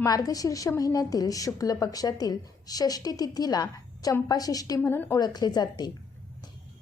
मार्गशीर्ष महिन्यातील शुक्ल पक्षातील षष्टी तिथीला चंपाषष्ठी म्हणून ओळखले जाते.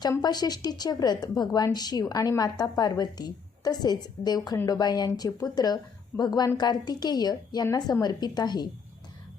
चंपाषष्ठीचे व्रत भगवान शिव आणि माता पार्वती तसेच देवखंडोबा यांचे पुत्र भगवान कार्तिकेय यांना समर्पित आहे.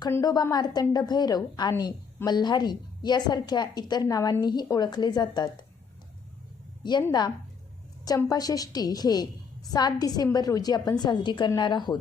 खंडोबा मार्तंड भैरव आणि मल्हारी यासारख्या इतर नावांनीही ओळखले जातात. यंदा चंपाषष्ठी हे सात डिसेंबर रोजी आपण साजरी करणार आहोत.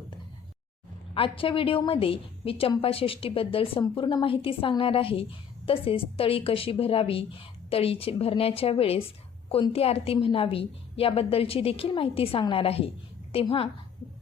आजच्या व्हिडिओमध्ये मी चंपाषष्ठीबद्दल संपूर्ण माहिती सांगणार आहे. तसेच तळी कशी भरावी तळीचे भरण्याच्या वेळेस कोणती आरती म्हणावी याबद्दलची देखील माहिती सांगणार आहे. तेव्हा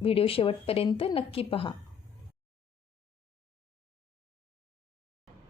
व्हिडिओ शेवटपर्यंत नक्की पहा.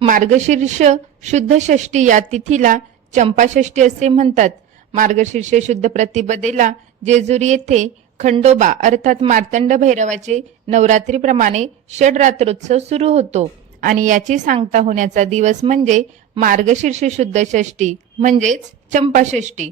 मार्गशीर्ष शुद्ध षष्ठी या तिथीला चंपाषष्ठी असे म्हणतात. मार्गशीर्ष शुद्ध प्रतिपदेला जेजुरी येथे खंडोबा अर्थात मार्तंड भैरवाचे नवरात्रीप्रमाणे षडरात्रोत्सव सुरू होतो. आणि याची सांगता होण्याचा दिवस म्हणजे मार्गशीर्ष शुद्ध षष्ठी म्हणजेच चंपाषष्टी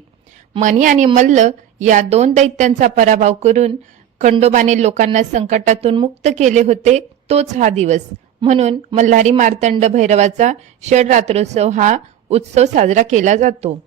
मणी आणि मल्ल या दोन दैत्यांचा पराभव करून खंडोबाने लोकांना संकटातून मुक्त केले होते तोच हा दिवस. म्हणून मल्हारी मार्तंड भैरवाचा षडरात्रोत्सव हा उत्सव साजरा केला जातो.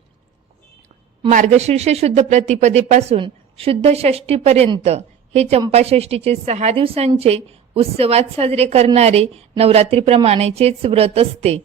मार्गशीर्ष शुद्ध प्रतिपदेपासून शुद्ध षष्टीपर्यंत हे चंपाषष्टीचे सहा दिवसांचे उत्सवात साजरे करणारे नवरात्रीप्रमाणेचेच व्रत असते.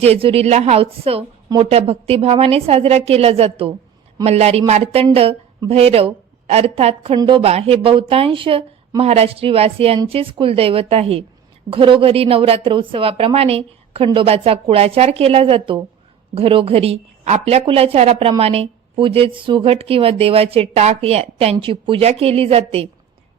जेजुरीला हा उत्सव मोठ्या भक्तिभावाने साजरा केला जातो. मल्हारी मार्तंड भैरव अर्थात खंडोबा हे बहुतांश महाराष्ट्रीवासियांचेच कुलदैवत आहे. घरोघरी नवरात्र उत्सवाप्रमाणे खंडोबाचा कुळाचार केला जातो. घरोघरी आपल्या कुलाचाराप्रमाणे पूजेत सुघट किंवा देवाचे टाक या त्यांची पूजा केली जाते.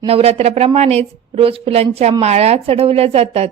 नवरात्राप्रमाणेच रोज फुलांच्या माळा चढवल्या जातात.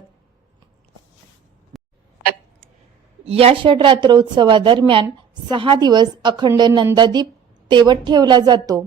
या षडरात्र उत्सवादरम्यान सहा दिवस अखंड नंदादीप तेवत ठेवला जातो.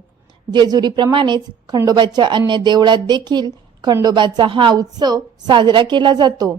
जेजुरीप्रमाणेच खंडोबाच्या अन्य देवळात देखील खंडोबाचा हा उत्सव साजरा केला जातो.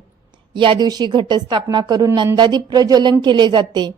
या दिवशी घटस्थापना करून नंदादीप प्रज्वलन केले जाते.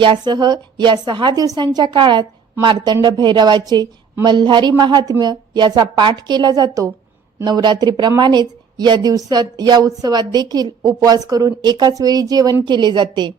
यासह या सहा दिवसांच्या काळात मार्तंड भैरवाचे मल्हारी महात्म्य याचा पाठ केला जातो. नवरात्रीप्रमाणेच या दिवसात या उत्सवात देखील उपवास करून एकाच वेळी जेवण केले जाते.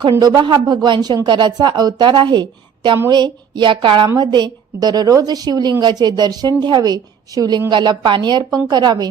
खंडोबा हा भगवान शंकराचा अवतार आहे. त्यामुळे या काळामध्ये दररोज शिवलिंगाचे दर्शन घ्यावे शिवलिंगाला पाणी अर्पण करावे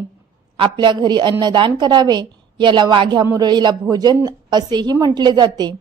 आपल्या घरी अन्नदान करावे याला वाघ्या मुरळीला भोजन असेही म्हटले जाते.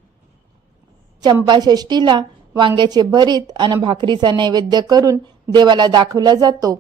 चंपाषष्टीला वांग्याचे भरीत आणि भाकरीचा नैवेद्य करून देवाला दाखवला जातो.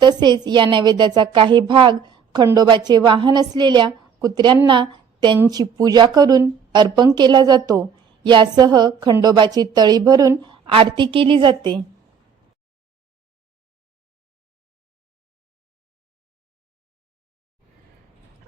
तसेच या नैवेद्याचा काही भाग खंडोबाचे वाहन असलेल्या कुत्र्यांना त्यांची पूजा करून अर्पण केला जातो. यासह खंडोबाची तळी भरून आरती केली जाते.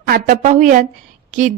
आता पाहूयात की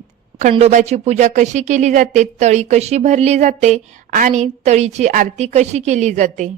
खंडोबाची पूजा कशी केली जाते तळी कशी भरली जाते आणि तळीची आरती कशी केली जाते.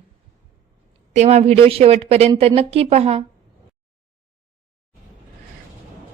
तेव्हा व्हिडिओ शेवटपर्यंत नक्की पहा.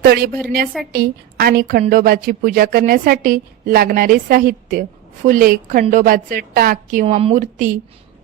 तळी भरण्यासाठी आणि खंडोबाची पूजा करण्यासाठी लागणारे साहित्य फुले खंडोबाचं टाक किंवा मूर्ती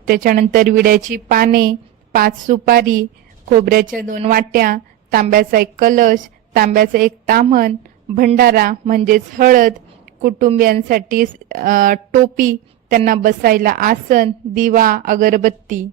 त्याच्यानंतर विड्याची पाने पाच सुपारी खोबऱ्याच्या दोन वाट्या तांब्याचा एक कलश तांब्याचं एक ताम्हण भंडारा म्हणजेच हळद कुटुंबियांसाठी टोपी त्यांना बसायला आसन दिवा अगरबत्ती.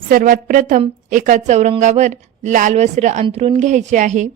सर्वात प्रथम एका चौरंगावर लाल वस्त्र अंथरून घ्यायचे आहे.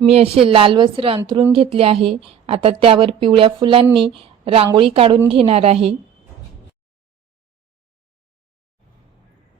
मी असे लाल वस्त्र अंथरून घेतले आहे. आता त्यावर पिवळ्या फुलांनी रांगोळी काढून घेणार आहे.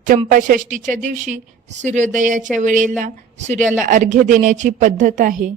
चंपाषष्टीच्या दिवशी सूर्योदयाच्या वेळेला सूर्याला अर्घ्य देण्याची पद्धत आहे.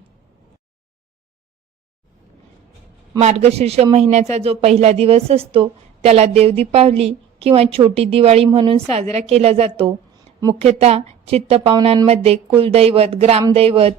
मार्गशीर्ष महिन्याचा जो पहिला दिवस असतो त्याला देवदीपावली किंवा छोटी दिवाळी म्हणून साजरा केला जातो. मुख्यतः चित्तपावनांमध्ये कुलदैवत ग्रामदैवत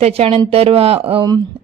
त्याच्यानंतर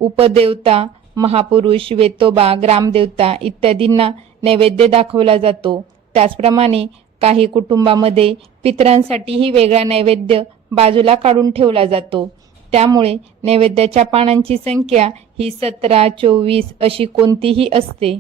उपदेवता महापुरुष वेतोबा ग्रामदेवता इत्यादींना नैवेद्य दाखवला जातो. त्याचप्रमाणे काही कुटुंबामध्ये पितरांसाठीही वेगळा नैवेद्य बाजूला काढून ठेवला जातो. त्यामुळे नैवेद्याच्या पानांची संख्या ही सतरा चोवीस अशी कोणतीही असते.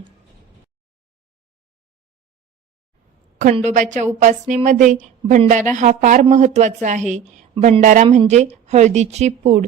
खंडोबाच्या उपासनेमध्ये भंडारा हा फार महत्त्वाचा आहे. भंडारा म्हणजे हळदीची पूड.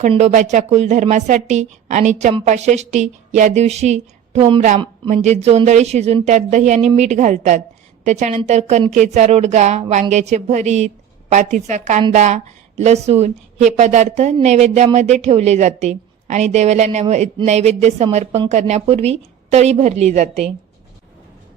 खंडोबाच्या कुलधर्मासाठी आणि चंपाषष्टी या दिवशी ठोमराम म्हणजे जोंदळी शिजून त्यात दही आणि मीठ घालतात. त्याच्यानंतर कणकेचा रोडगा वांग्याचे भरीत पातीचा कांदा लसूण हे पदार्थ नैवेद्यामध्ये ठेवले जाते. आणि देवाला नैवे- नैवेद्य समर्पण करण्यापूर्वी तळी भरली जाते.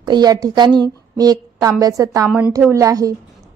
तर या ठिकाणी मी एक तांब्याचं तामण ठेवलं आहे.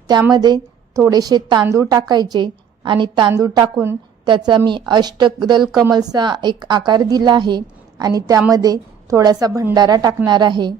त्यामध्ये थोडेसे तांदूळ टाकायचे आणि तांदूळ टाकून त्याचा मी अष्टदल कमलचा एक आकार दिला आहे आणि त्यामध्ये थोडासा भंडारा टाकणार आहे.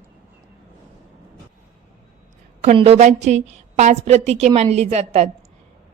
खंडोबांची पाच प्रतीके मानली जातात.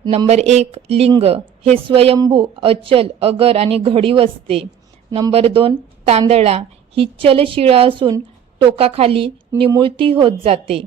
नंबर एक लिंग. हे स्वयंभू अचल अगर आणि घडीव असते. नंबर दोन तांदळा. ही चलशिळा असून टोकाखाली निमुळती होत जाते.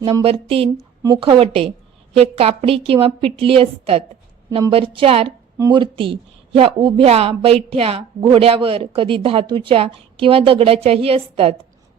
नंबर तीन मुखवटे. हे कापडी किंवा पिटली असतात. नंबर चार मूर्ती. ह्या उभ्या बैठ्या घोड्यावर कधी धातूच्या किंवा दगडाच्याही असतात.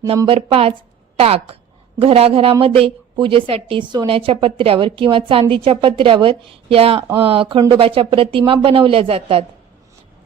नंबर पाच टाक. घराघरामध्ये पूजेसाठी सोन्याच्या पत्र्यावर किंवा चांदीच्या पत्र्यावर या खंडोबाच्या प्रतिमा बनवल्या जातात.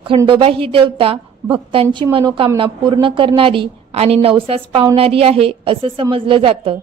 खंडोबा ही देवता भक्तांची मनोकामना पूर्ण करणारी आणि नवसास पावणारी आहे असं समजलं जातं.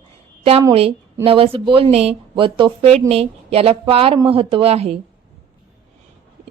त्यामुळे नवस बोलणे व तो फेडणे याला फार महत्त्व आहे.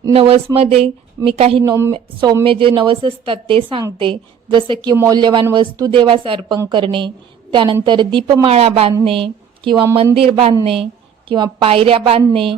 नवसमध्ये मी काही नोम सौम्य जे नवस असतात ते सांगते. जसं की मौल्यवान वस्तू देवास अर्पण करणे त्यानंतर दीपमाळा बांधणे किंवा मंदिर बांधणे किंवा पायऱ्या बांधणे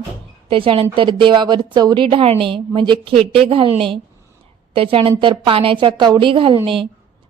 त्याच्यानंतर देवावर चौरी ढाळणे म्हणजे खेटे घालणे त्याच्यानंतर पाण्याच्या कवडी घालणे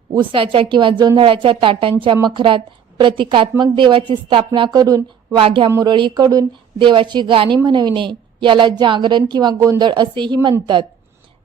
उसाच्या किंवा जोंधळाच्या ताटांच्या मखरात प्रतिकात्मक देवाची स्थापना करून वाघ्या मुरळीकडून देवाची गाणी म्हणविणे याला जागरण किंवा गोंधळ असेही म्हणतात.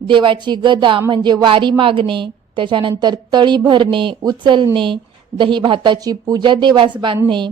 देवाची गदा म्हणजे वारी मागणे त्याच्यानंतर तळी भरणे उचलणे दही भाताची पूजा देवास बांधणे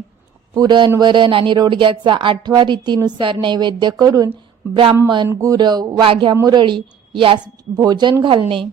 पुरण वरण आणि रोडग्याचा आठवा रीतीनुसार नैवेद्य करून ब्राह्मण गुरव वाघ्या मुरळी यास भोजन घालणे.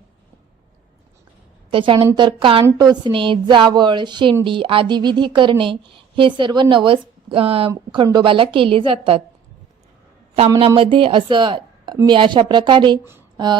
त्याच्यानंतर कान टोचणे जावळ शेंडी आदी विधी करणे. हे सर्व नवस खंडोबाला केले जातात. तामणामध्ये असं मी अशा प्रकारे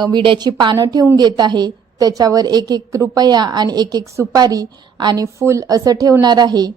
विड्याची पानं ठेवून घेत आहे. त्याच्यावर एक एक रुपया आणि एक एक सुपारी आणि फूल असं ठेवणार आहे.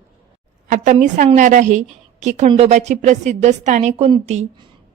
आता मी सांगणार आहे की खंडोबाची प्रसिद्ध स्थाने कोणती?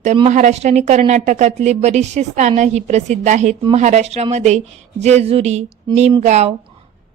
तर महाराष्ट्र आणि कर्नाटकातली बरीचशी स्थानं ही प्रसिद्ध आहेत. महाराष्ट्रामध्ये जेजुरी निमगाव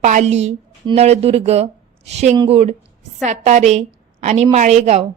पाली नळदुर्ग शेंगूड सातारे आणि माळेगाव.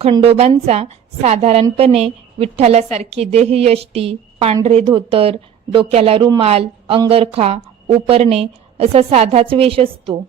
खंडोबांचा साधारणपणे विठ्ठलासारखी देहयष्टी पांढरे धोतर डोक्याला रुमाल अंगरखा उपरणे असा साधाच वेश असतो.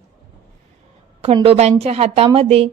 खंडोबांच्या हातामध्ये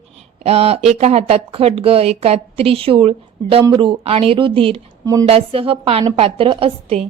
एका हातात खड्ग एका त्रिशूळ डमरू आणि रुधिर मुंडासह पानपात्र असते.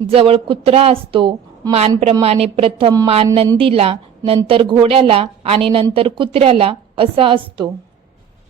जवळ कुत्रा असतो. मानप्रमाणे प्रथम मान नंदीला नंतर घोड्याला आणि नंतर कुत्र्याला असा असतो.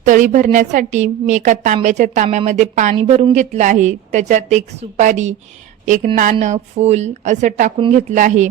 तळी भरण्यासाठी मी एका तांब्याच्या तांब्यामध्ये पाणी भरून घेतलं आहे. त्याच्यात एक सुपारी एक नाणं फूल असं टाकून घेतलं आहे.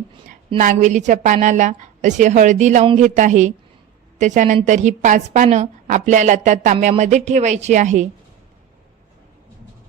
नागवेलीच्या पानाला असे हळदी लावून घेत आहे. त्याच्यानंतर ही पाच पानं आपल्याला त्या तांब्यामध्ये ठेवायची आहे.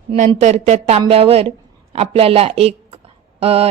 नंतर त्या तांब्यावर आपल्याला एक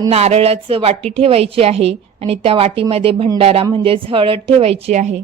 नारळाचं वाटी ठेवायची आहे आणि त्या वाटीमध्ये भंडारा म्हणजेच हळद ठेवायची आहे.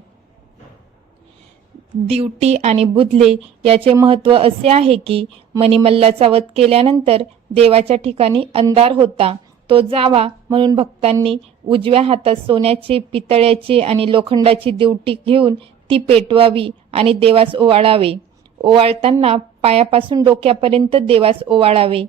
दिवटी आणि बुधले याचे महत्त्व असे आहे की मणिमल्लाचा वध केल्यानंतर देवाच्या ठिकाणी अंधार होता. तो जावा म्हणून भक्तांनी उजव्या हातात सोन्याचे पितळ्याचे आणि लोखंडाची दिवटी घेऊन ती पेटवावी आणि देवास ओवाळावे. ओवाळताना पायापासून डोक्यापर्यंत देवास ओवाळावे.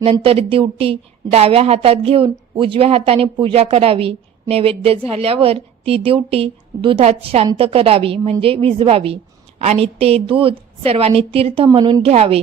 नंतर दिवटी डाव्या हातात घेऊन उजव्या हाताने पूजा करावी. नैवेद्य झाल्यावर ती दिवटी दुधात शांत करावी म्हणजे विझवावी. आणि ते दूध सर्वांनी तीर्थ म्हणून घ्यावे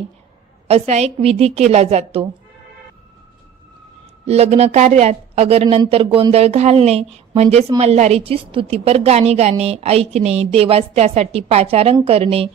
असा एक विधी केला जातो. लग्न कार्यात अगर नंतर गोंधळ घालणे म्हणजेच मल्हारीची स्तुतीपर गाणी गाणे ऐकणे देवास त्यासाठी पाचारण करणे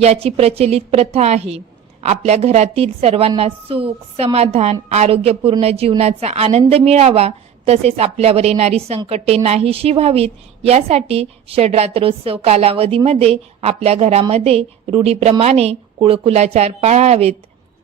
याची प्रचलित प्रथा आहे. आपल्या घरातील सर्वांना सुख समाधान आरोग्यपूर्ण जीवनाचा आनंद मिळावा तसेच आपल्यावर येणारी संकटे नाहीशी व्हावीत यासाठी षडरात्रोत्सव कालावधीमध्ये आपल्या घरामध्ये रूढीप्रमाणे कुळकुलाचार पाळावेत.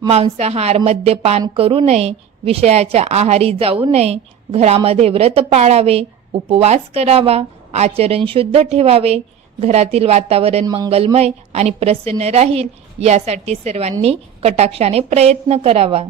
मांसाहार मद्यपान करू नये विषयाच्या आहारी जाऊ नये. घरामध्ये व्रत पाळावे उपवास करावा आचरण शुद्ध ठेवावे. घरातील वातावरण मंगलमय आणि प्रसन्न राहील यासाठी सर्वांनी कटाक्षाने प्रयत्न करावा.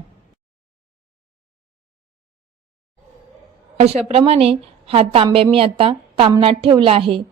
अशाप्रमाणे हा तांब्या मी आता तांबणात ठेवला आहे.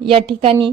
या ठिकाणी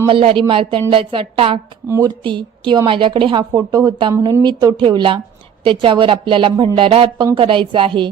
मल्हारी मार्तंडाचा टाक मूर्ती किंवा माझ्याकडे हा फोटो होता म्हणून मी तो ठेवला. त्याच्यावर आपल्याला भंडारा अर्पण करायचा आहे.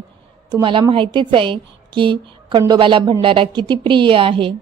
तुम्हाला माहितीच आहे की खंडोबाला भंडारा किती प्रिय आहे.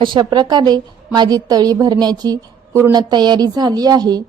अशा प्रकारे माझी तळी भरण्याची पूर्ण तयारी झाली आहे.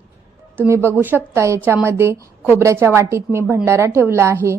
तुम्ही बघू शकता याच्यामध्ये खोबऱ्याच्या वाटीत मी भंडारा ठेवला आहे.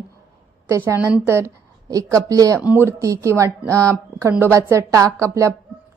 त्याच्यानंतर एक आपले मूर्ती किंवा खंडोबाचं टाक आपल्या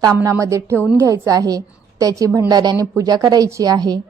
तामणामध्ये ठेवून घ्यायचं आहे. त्याची भंडाऱ्याने पूजा करायची आहे.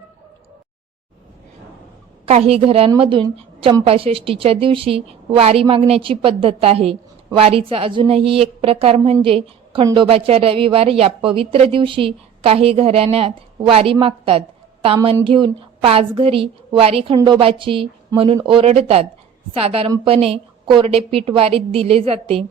काही घरांमधून चंपाषष्टीच्या दिवशी वारी मागण्याची पद्धत आहे. वारीचा अजूनही एक प्रकार म्हणजे खंडोबाच्या रविवार या पवित्र दिवशी काही घराण्यात वारी मागतात. तामन घेऊन पाच घरी वारी खंडोबाची म्हणून ओरडतात. साधारणपणे कोरडे पीठ वारीत दिले जाते.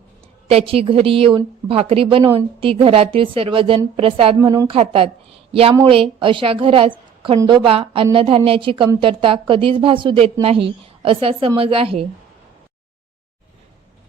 त्याची घरी येऊन भाकरी बनवून ती घरातील सर्वजण प्रसाद म्हणून खातात. यामुळे अशा घरात खंडोबा अन्नधान्याची कमतरता कधीच भासू देत नाही असा समज आहे.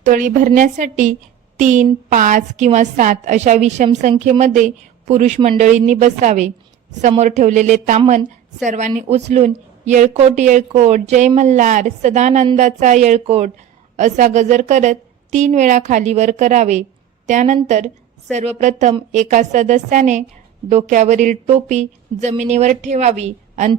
तळी भरण्यासाठी तीन पाच किंवा सात अशा विषम संख्येमध्ये पुरुष मंडळींनी बसावे. समोर ठेवलेले तामन सर्वांनी उचलून येळकोट येळकोट जय मल्हार सदानंदाचा येळकोट असा गजर करत तीन वेळा खालीवर करावे. त्यानंतर सर्वप्रथम एका सदस्याने डोक्यावरील टोपी जमिनीवर ठेवावी आणि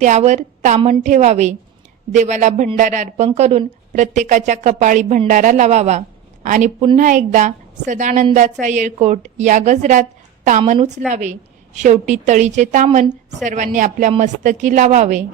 त्यावर तामण ठेवावे. देवाला भंडारा अर्पण करून प्रत्येकाच्या कपाळी भंडारा लावावा. आणि पुन्हा एकदा सदानंदाचा येळकोट या गजरात तामन उचलावे. शेवटी तळीचे तामन सर्वांनी आपल्या मस्तकी लावावे.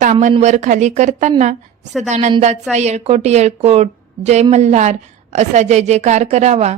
तामन वर खाली करताना सदानंदाचा येळकोट येळकोट जय मल्हार असा जय जयकार करावा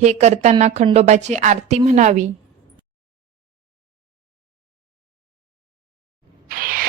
हे करताना खंडोबाची आरती म्हणावी.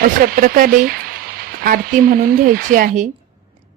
अशा प्रकारे आरती म्हणून घ्यायची आहे.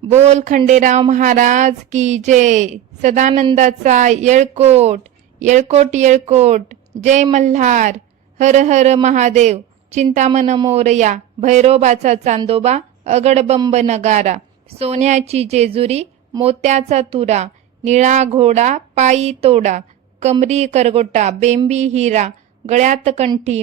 बोल खंडेराव महाराज की जय. सदानंदाचा येळकोट येळकोट येळकोट जय मल्हार. हर हर महादेव चिंतामन मोरया भैरोबाचा चांदोबा अगडबंब नगारा. सोन्याची जेजुरी मोत्याचा तुरा निळा घोडा पायी तोडा कमरी करगोटा बेंबी हिरा गळ्यात कंठी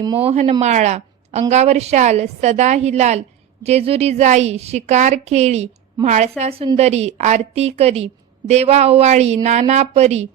मोहन माळा अंगावर शाल सदा हिलाल जेजुरी जाई शिकार खेळी म्हाळसा सुंदरी आरती करी देवा ओवाळी नाना परी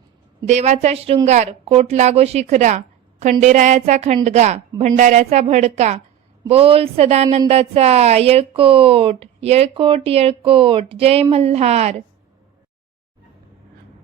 देवाचा शृंगार कोट लागो शिखरा खंडेरायाचा खंडगा भंडाऱ्याचा भडका बोल सदानंदाचा येळकोट येळकोट येळकोट जय मल्हार.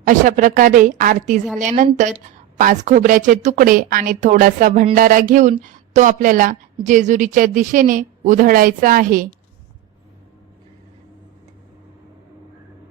अशा प्रकारे आरती झाल्यानंतर पाच खोबऱ्याचे तुकडे आणि थोडासा भंडारा घेऊन तो आपल्याला जेजुरीच्या दिशेने उधळायचा आहे.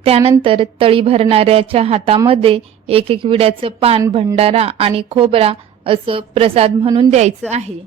त्यानंतर तळी भरणाऱ्याच्या हातामध्ये एक एक विड्याचं पान भंडारा आणि खोबरा असं प्रसाद म्हणून द्यायचं आहे.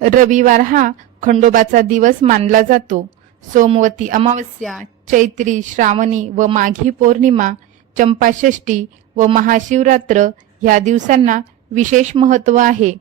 रविवार हा खंडोबाचा दिवस मानला जातो. सोमवती अमावस्या चैत्री श्रावणी व माघी पौर्णिमा चंपाषष्ठी व महाशिवरात्र ह्या दिवसांना विशेष महत्त्व आहे.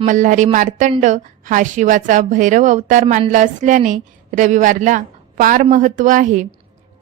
मल्हारी मार्तंड हा शिवाचा भैरव अवतार मानला असल्याने रविवारला फार महत्त्व आहे.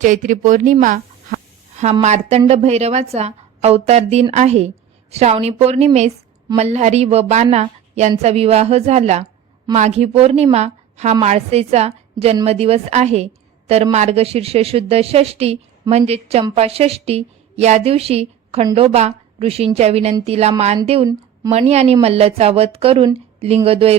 चैत्री पौर्णिमा हा- हा मार्तंड भैरवाचा अवतार दिन आहे. श्रावणी पौर्णिमेस मल्हारी व बाना यांचा विवाह झाला. माघी पौर्णिमा हा माळसेचा जन्मदिवस आहे. तर मार्गशीर्ष शुद्ध षष्टी म्हणजे चंपा षष्टी या दिवशी खंडोबा ऋषींच्या विनंतीला मान देऊन मणी आणि मल्लचा वध करून लिंगद्वय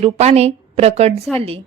रूपाने प्रकट झाले.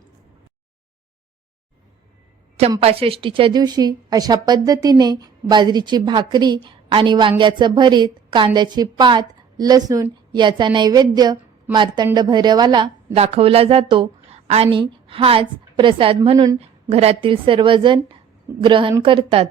चंपाषष्टीच्या दिवशी अशा पद्धतीने बाजरीची भाकरी आणि वांग्याचं भरीत कांद्याची पात लसूण याचा नैवेद्य मार्तंड भैरवाला दाखवला जातो आणि हाच प्रसाद म्हणून घरातील सर्वजण ग्रहण करतात.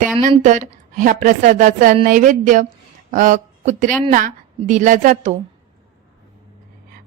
त्यानंतर ह्या प्रसादाचा नैवेद्य कुत्र्यांना दिला जातो.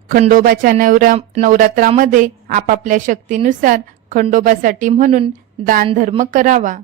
खंडोबाच्या नवरा नवरात्रामध्ये आपापल्या शक्तीनुसार खंडोबासाठी म्हणून दानधर्म करावा.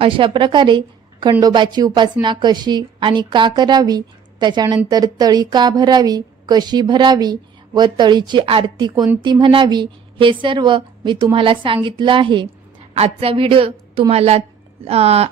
अशा प्रकारे खंडोबाची उपासना कशी आणि का करावी? त्याच्यानंतर तळी का भरावी? कशी भरावी? व तळीची आरती कोणती म्हणावी? हे सर्व मी तुम्हाला सांगितलं आहे. आजचा व्हिडिओ तुम्हाला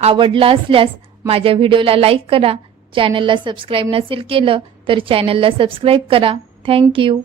आवडला असल्यास माझ्या व्हिडिओला लाईक करा. चॅनलला सबस्क्राईब नसेल केलं तर चॅनलला सबस्क्राईब करा. थँक्यू